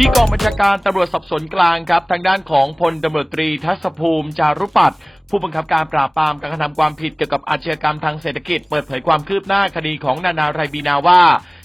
ที่กองบัญชาการตำรวจสอบสวนกลางครับ ทางด้านของพลตำรวจตรีทัศภูมิจารุปัตย์ผู้บังคับการปราบปรามการกระทำความผิดเกี่ยวกับอาชญากรรมทางเศรษฐกิจเปิดเผยความคืบหน้าคดีของนานาไรบีนาว่า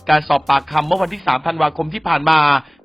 การสอบปากคำเมื่อวันที่ 3 ธันวาคมที่ผ่านมา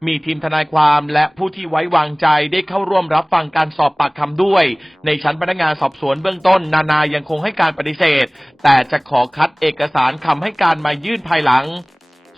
มีทีมทนายความและผู้ที่ไว้วางใจได้เข้าร่วมรับฟังการสอบปากคำด้วย ในชั้นพนักงานสอบสวนเบื้องต้น นานายังคงให้การปฏิเสธ แต่จะขอคัดเอกสารคำให้การมายื่นภายหลัง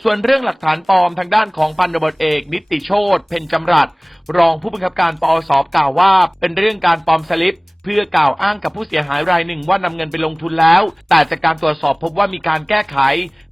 ส่วนเรื่องหลักฐานปลอมทางด้านของพันตำรวจเอก นิติโชตเพ็ญจำรัดรองผู้บังคับการปอสกล่าวว่า เป็นเรื่องการปลอมสลิป เพื่อกล่าวอ้างกับผู้เสียหายรายหนึ่งว่านำเงินไปลงทุนแล้ว แต่จากการตรวจสอบพบว่ามีการแก้ไข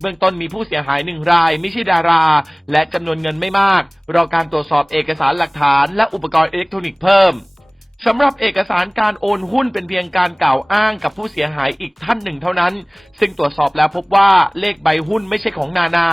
เบื้องต้นมีผู้เสียหายหนึ่งราย ไม่ใช่ดารา และจำนวนเงินไม่มาก รอการตรวจสอบเอกสารหลักฐาน และอุปกรณ์อิเล็กทรอนิกส์เพิ่ม สำหรับเอกสารการโอนหุ้นเป็นเพียงการกล่าวอ้างกับผู้เสียหายอีกท่านหนึ่งเท่านั้น ซึ่งตรวจสอบแล้วพบว่าเลขใบหุ้นไม่ใช่ของนานา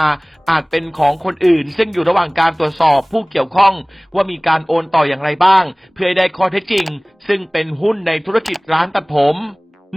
อาจเป็นของคนอื่น ซึ่งอยู่ระหว่างการตรวจสอบผู้เกี่ยวข้อง ว่ามีการโอนต่ออย่างไรบ้าง เพื่อให้ได้ข้อเท็จจริง ซึ่งเป็นหุ้นในธุรกิจร้านตัดผม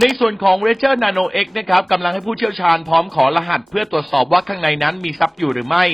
ในส่วนของ r a g e r Nano X นะครับกำลังให้ผู้เชี่ยวชาญพร้อมขอรหัส เพื่อตรวจสอบว่าข้างในนั้นมีทรัพย์อยู่หรือไม่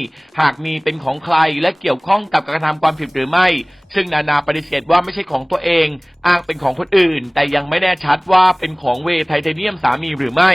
หากมีเป็นของใครและเกี่ยวข้องกับการกระทำความผิดหรือไม่ ซึ่งนานาปฏิเสธว่าไม่ใช่ของตัวเอง อ้างเป็นของคนอื่น แต่ยังไม่แน่ชัดว่าเป็นของเวไทเทเนียมสามีหรือไม่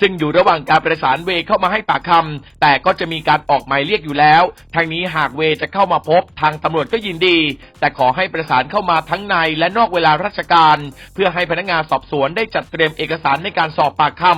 ซึ่งอยู่ระหว่างการประสานเวเข้ามาให้ปากคำแต่ก็จะมีการออกหมายเรียกอยู่แล้ว ทางนี้หากเวจะเข้ามาพบทางตำรวจก็ยินดี แต่ขอให้ประสานเข้ามาทั้งในและนอกเวลาราชการ เพื่อให้พนักงานสอบสวนได้จัดเตรียมเอกสารในการสอบปากคำ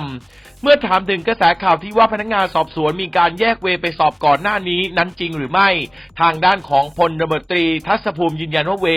เมื่อถามถึงกระแสข่าวที่ว่าพนักงานสอบสวนมีการแยกเวไปสอบก่อนหน้านี้นั้นจริงหรือไม่ ทางด้านของพลระเบิดตรีทัศภูมิยืนยันว่าเว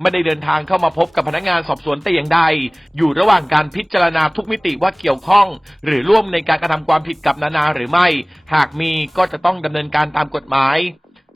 ไม่ได้เดินทางเข้ามาพบกับพนักงานสอบสวนแต่อย่างใด อยู่ระหว่างการพิจารณาทุกมิติว่าเกี่ยวข้อง หรือร่วมในการกระทำความผิดกับนานาหรือไม่ หากมีก็จะต้องดำเนินการตามกฎหมาย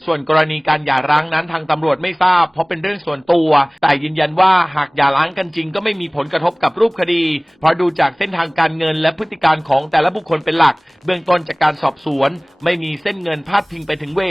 ส่วนกรณีการหย่าร้างนั้นทางตำรวจไม่ทราบ เพราะเป็นเรื่องส่วนตัว แต่ยืนยันว่าหากหย่าร้างกันจริงก็ไม่มีผลกระทบกับรูปคดี เพราะดูจากเส้นทางการเงินและพฤติการของแต่ละบุคคลเป็นหลัก เบื้องต้นจากการสอบสวน ไม่มีเส้นเงินพาดพิงไปถึงเว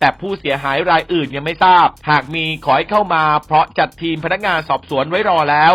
แต่ผู้เสียหายรายอื่นยังไม่ทราบ หากมีขอให้เข้ามา เพราะจัดทีมพนักงานสอบสวนไว้รอแล้ว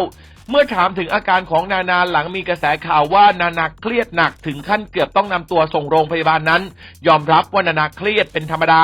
เมื่อถามถึงอาการของนานาหลังมีกระแสข่าวว่านานาเครียดหนักถึงขั้นเกือบต้องนำตัวส่งโรงพยาบาลนั้น ยอมรับว่านานาเครียดเป็นธรรมดา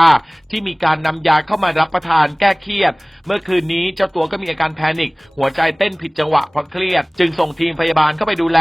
ที่มีการนำยาเข้ามารับประทานแก้เครียด เมื่อคืนนี้เจ้าตัวก็มีอาการแพนิค หัวใจเต้นผิดจังหวะเพราะเครียด จึงส่งทีมพยาบาลเข้าไปดูแล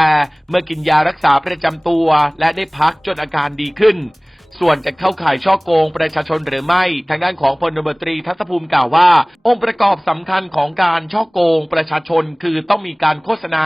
เมื่อกินยารักษาประจำตัว และได้พักจนอาการดีขึ้น ส่วนจะเข้าข่ายช่อโกงประชาชนหรือไม่ ทางด้านของพลตำรวจตรีทัศภูมิกล่าวว่า องค์ประกอบสำคัญของการช่อโกงประชาชนคือต้องมีการโฆษณา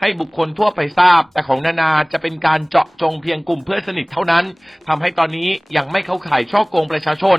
ให้บุคคลทั่วไปทราบ แต่ของนานาจะเป็นการเจาะจงเพียงกลุ่มเพื่อนสนิทเท่านั้นทำให้ตอนนี้ยังไม่เข้าข่ายช่อโกงประชาชน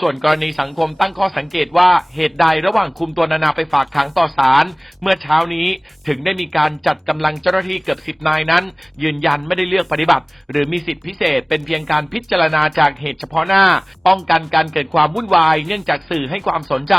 ส่วนกรณีสังคมตั้งข้อสังเกตว่าเหตุใดระหว่างคุมตัวนานาไปฝากขังต่อศาลเมื่อเช้านี้ถึงได้มีการจัดกำลังเจ้าหน้าที่เกือบสิบนายนั้น ยืนยันไม่ได้เลือกปฏิบัติ หรือมีสิทธิพิเศษเป็นเพียงการพิจารณาจากเหตุเฉพาะหน้า ป้องกันการเกิดความวุ่นวาย เนื่องจากสื่อให้ความสนใจ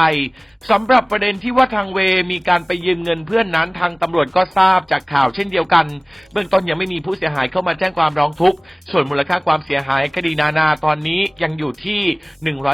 สำหรับประเด็นที่ว่าทางเวมีการไปยืมเงินเพื่อนนั้นทางตำรวจก็ทราบจากข่าวเช่นเดียวกัน เบื้องต้นยังไม่มีผู้เสียหายเข้ามาแจ้งความร้องทุกข์ ส่วนมูลค่าความเสียหายคดีนานาตอนนี้ยังอยู่ที่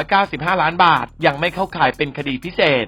195 ล้านบาท ยังไม่เข้าข่ายเป็นคดีพิเศษ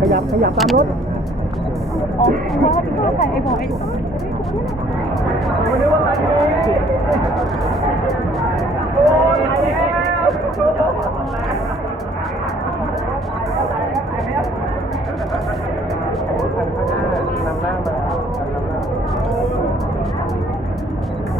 ขยับขยับตามรถ อ๋อเพราะเพราะใครไอ้บอย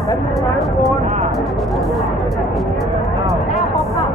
และทีมงานทุกคนหน้าพบค่ะ